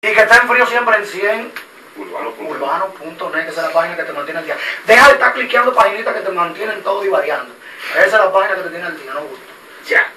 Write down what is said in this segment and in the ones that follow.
Y que estén frío siempre en 100 urbano.net, urbano que esa es la página que te mantiene al día. Deja de estar cliqueando paginitas que te mantienen todo y variando. Esa es la página que te tiene al día, no gusta. Ya.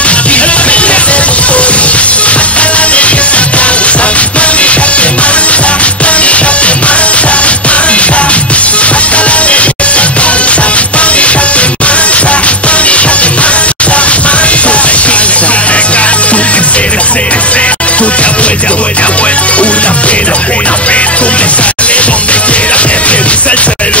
ser, ser, ser. Tú abuela, abuela, abuela. Una pena, una pena. Tú me sales donde quieras, revisa el celular.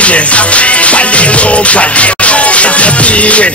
vives, pal de loca, pibes,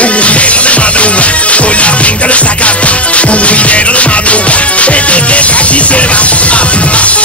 un dinero de madruga, con la brinca de esta capa, un dinero de madruga, este que casi se va,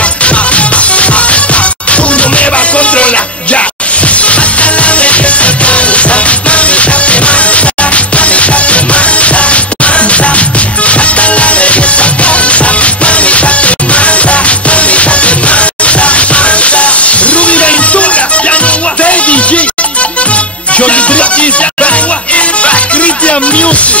Indian Music.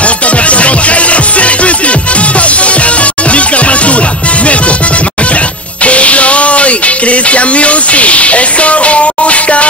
Junto a nuestro Matura. Neto. Christian Music. Eso gusta.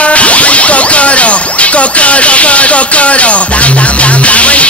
Cocoro. Cocoro. Cocoro. Dam, dam.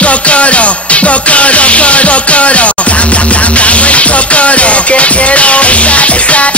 Cocoro. Cocoro. Cocoro. Cocoro. Que quiero esa, esa.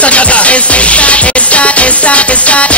Esta casa. esta esta esta. esa, esa.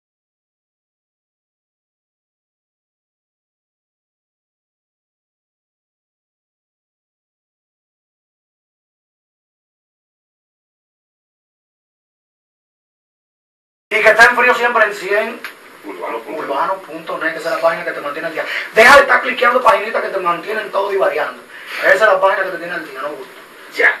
Y que está en frío siempre en 100 Urbano.net. urbano.net, que esa es la página que te mantiene al día. Deja de estar cliqueando paginitas que te mantienen todo y variando. Esa es la página que te tiene al día, no gusta. Ya.